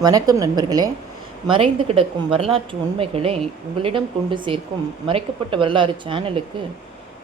வணக்கம் நண்பர்களே. மறைந்து கிடக்கும் வரலாற்று உண்மைகளை உங்களிடம் கொண்டு சேர்க்கும் மறைக்கப்பட்ட வரலாறு சேனலுக்கு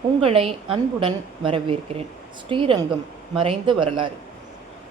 உங்களை அன்புடன் வரவேற்கிறேன். ஸ்ரீரங்கம் மறைந்த வரலாறு.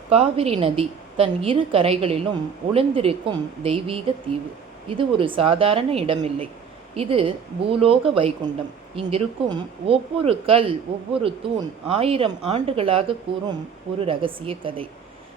காவிரி நதி தன் இரு கரைகளிலும் உளுந்திருக்கும் தெய்வீக தீவு. இது ஒரு சாதாரண இடமில்லை. இது பூலோக வைகுண்டம். இங்கிருக்கும் ஒவ்வொரு கல் ஒவ்வொரு தூண் ஆயிரம் ஆண்டுகளாக கூறும் ஒரு ரகசிய கதை.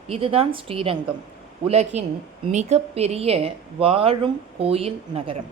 இதுதான் ஸ்ரீரங்கம். உலகின் மிகப்பெரிய வாழும் கோயில் நகரம்.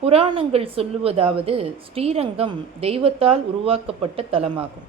புராணங்கள் சொல்லுவதாவது ஸ்ரீரங்கம் தெய்வத்தால் உருவாக்கப்பட்ட தலமாகும்.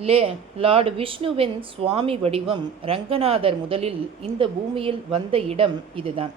லே லார்டு விஷ்ணுவின் சுவாமி வடிவம் ரங்கநாதர் முதலில் இந்த பூமியில் வந்த இடம் இதுதான்.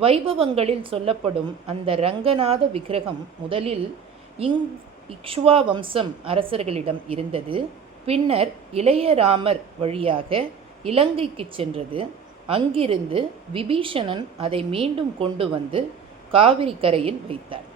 வைபவங்களில் சொல்லப்படும் அந்த ரங்கநாத விக்கிரகம் முதலில் இங் இக்ஷ்வா வம்சம் அரசர்களிடம் இருந்தது. பின்னர் இளையராமர் வழியாக இலங்கைக்கு சென்றது. அங்கிருந்து விபீஷணன் அதை மீண்டும் கொண்டு வந்து காவிரி கரையில் வைத்தார்.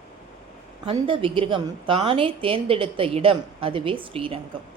அந்த விக்கிரகம் தானே தேர்ந்தெடுத்த இடம். அதுவே ஸ்ரீரங்கம்.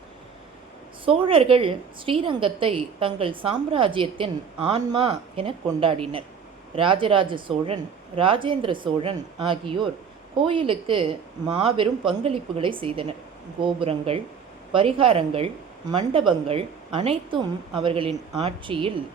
சோழர்கள் ஸ்ரீரங்கத்தை தங்கள் சாம்ராஜ்யத்தின் ஆன்மா என கொண்டாடினர். ராஜராஜ சோழன் ராஜேந்திர சோழன் ஆகியோர் கோயிலுக்கு மாபெரும் பங்களிப்புகளை செய்தனர். கோபுரங்கள் பரிகாரங்கள் மண்டபங்கள் அனைத்தும் அவர்களின் ஆட்சியில்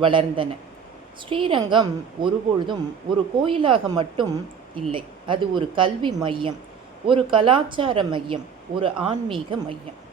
வளர்ந்தன. ஸ்ரீரங்கம் ஒருபொழுதும் ஒரு கோயிலாக மட்டும் இல்லை. அது ஒரு கல்வி மையம் ஒரு கலாச்சார மையம் ஒரு ஆன்மீக மையம்.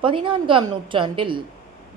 பதினான்காம் நூற்றாண்டில்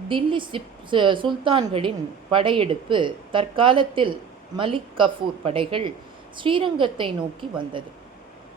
தில்லி சிப் சுல்தான்களின் படையெடுப்பு தற்காலத்தில் மலிக் கஃபூர் படைகள் ஸ்ரீரங்கத்தை நோக்கி வந்தது.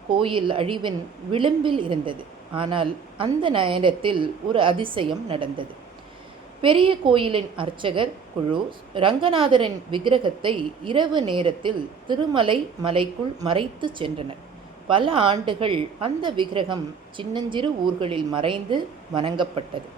கோயில் அழிவின் விளிம்பில் இருந்தது. ஆனால் அந்த நேரத்தில் ஒரு அதிசயம் நடந்தது. பெரிய கோயிலின் அர்ச்சகர் குழு ரங்கநாதரின் விக்கிரகத்தை இரவு நேரத்தில் திருமலை மலைக்குள் மறைத்து சென்றனர். பல ஆண்டுகள் அந்த விக்கிரகம் சின்னஞ்சிறு ஊர்களில் மறைந்து வணங்கப்பட்டது.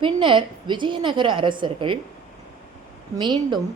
பின்னர் விஜயநகர அரசர்கள் மீண்டும்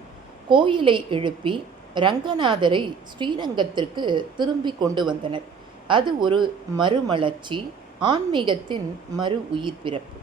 கோயிலை எழுப்பி ரங்கநாதரை ஸ்ரீரங்கத்திற்கு திரும்பி கொண்டு வந்தனர். அது ஒரு மறுமலர்ச்சி ஆன்மீகத்தின் மறு உயிர் பிறப்பு.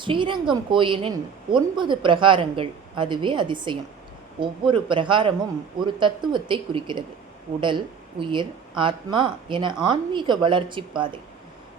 ஸ்ரீரங்கம் கோயிலின் ஒன்பது பிரகாரங்கள் அதுவே அதிசயம். ஒவ்வொரு பிரகாரமும் ஒரு தத்துவத்தை குறிக்கிறது. உடல் உயிர் ஆத்மா என ஆன்மீக வளர்ச்சி பாதை.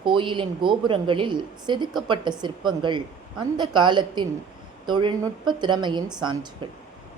கோயிலின் கோபுரங்களில் செதுக்கப்பட்ட சிற்பங்கள் அந்த காலத்தின் தொழில்நுட்ப திறமையின் சான்றுகள்.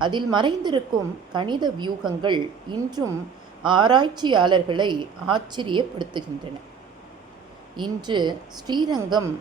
அதில் மறைந்திருக்கும் கணித வியூகங்கள் இன்றும் ஆராய்ச்சியாளர்களை ஆச்சரியப்படுத்துகின்றன. இன்று ஸ்ரீரங்கம்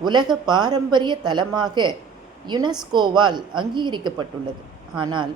உலக பாரம்பரிய தலமாக யுனெஸ்கோவால் அங்கீகரிக்கப்பட்டுள்ளது. ஆனால்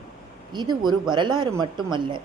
இது ஒரு வரலாறு மட்டுமல்ல.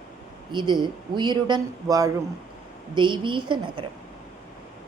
இது உயிருடன் வாழும் தெய்வீக நகரம்.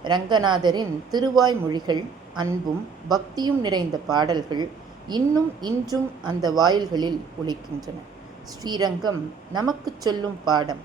ரங்கநாதரின் திருவாய் மொழிகள் அன்பும் பக்தியும் நிறைந்த பாடல்கள் இன்னும் இன்றும் அந்த வாயில்களில் ஒழிக்கின்றன ஸ்ரீரங்கம் நமக்கு சொல்லும் பாடம்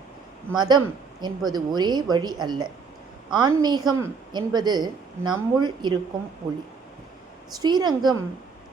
மதம் என்பது ஒரே வழி அல்ல. ஆன்மீகம் என்பது நம்முள் இருக்கும் ஒளி. ஸ்ரீரங்கம்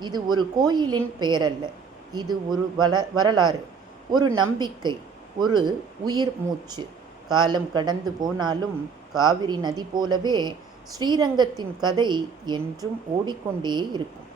இது ஒரு கோயிலின் பெயரல்ல. இது ஒரு வள வரலாறு ஒரு நம்பிக்கை ஒரு உயிர் மூச்சு. காலம் கடந்து போனாலும் காவிரி நதி போலவே ஸ்ரீரங்கத்தின் கதை என்றும் ஓடிக்கொண்டே இருக்கும்.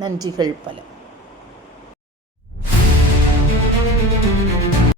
நன்றிகள் பல.